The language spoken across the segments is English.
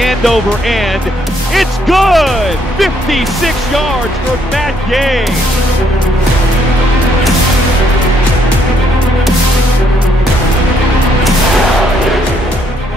end over end. It's good! 56 yards for Matt Gay.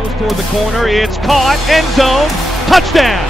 Goes toward the corner. It's caught. End zone. Touchdown.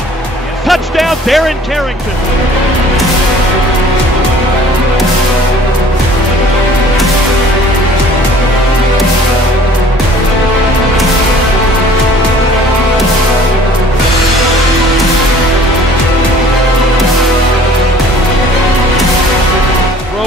Touchdown, Darren Carrington.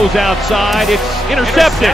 Throws outside. It's intercepted.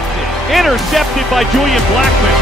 Intercepted, by Julian Blackmon.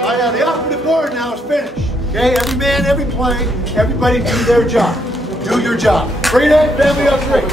All right, now the offensive board now is finished. Okay, every man, every play, everybody do their job. Do your job. Bring it in, family up three.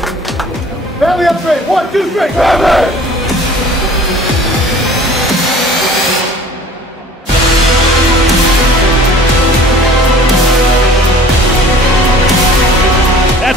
Family up three. One, two, three. Family!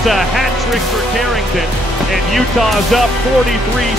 That's a hat trick for Carrington, and Utah's up 43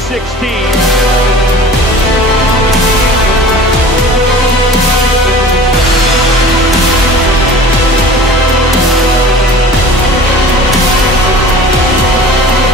16.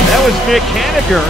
That was Nick Heninger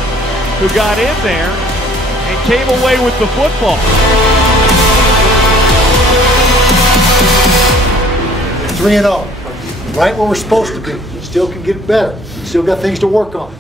who got in there and came away with the football. Three and zero. Right where we're supposed to be. Still can get better. Still got things to work on.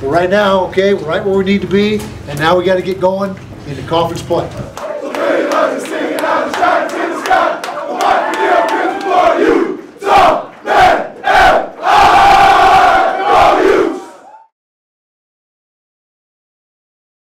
But right now, okay, we're right where we need to be, and now we got to get going into conference play.